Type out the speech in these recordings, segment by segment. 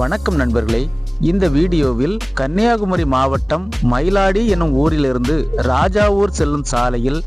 வணக்கம் நண்பர்களே. இந்த வீடியோவில் கன்னியாகுமரி மாவட்டம் மயிலாடி எனும் ஊரிலிருந்து ராஜாவூர் செல்லும் சாலையில்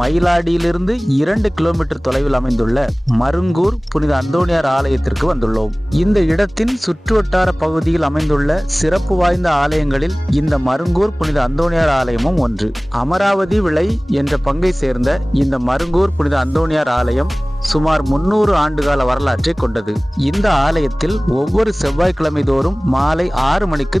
மயிலாடியிலிருந்து இரண்டு கிலோமீட்டர் தொலைவில் அமைந்துள்ள மருங்கூர் புனித அந்தோணியார் ஆலயத்திற்கு வந்துள்ளோம். இந்த இடத்தின் சுற்றுவட்டார பகுதியில் அமைந்துள்ள சிறப்பு வாய்ந்த ஆலயங்களில் இந்த மருங்கூர் புனித அந்தோணியார் ஆலயமும் ஒன்று. அமராவதி விளை என்ற பங்கை சேர்ந்த இந்த மருங்கூர் புனித அந்தோணியார் ஆலயம் சுமார் முன்னூறு ஆண்டுகால வரலாற்றை கொண்டது. இந்த ஆலயத்தில் ஒவ்வொரு செவ்வாய்க்கிழமை தோறும் மாலை ஆறு மணிக்கு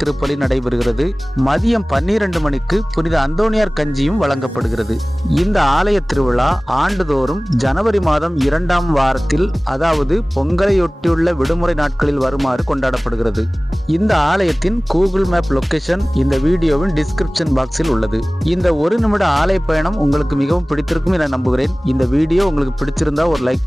திருப்பலி நடைபெறுகிறது. மதியம் பன்னிரண்டு மணிக்கு புனித அந்தோனியார் கஞ்சியும் வழங்கப்படுகிறது. இந்த ஆலய திருவிழா ஆண்டுதோறும் ஜனவரி மாதம் இரண்டாம் வாரத்தில் அதாவது பொங்கலையொட்டியுள்ள விடுமுறை நாட்களில் வருமாறு கொண்டாடப்படுகிறது. இந்த ஆலயத்தின் கூகுள் மேப் லொக்கேஷன் இந்த வீடியோவின் டிஸ்கிரிப்ஷன் பாக்ஸில் உள்ளது. இந்த ஒரு நிமிட ஆலய பயணம் உங்களுக்கு மிகவும் பிடித்திருக்கும் என நம்புகிறேன். இந்த வீடியோ உங்களுக்கு பிடிச்சிருந்தா ஒரு லைக்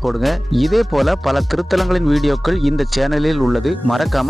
போடுங்க. இதே போல பல திருத்தலங்களின் வீடியோக்கள் இந்த சேனலில் உள்ளது. மறக்காம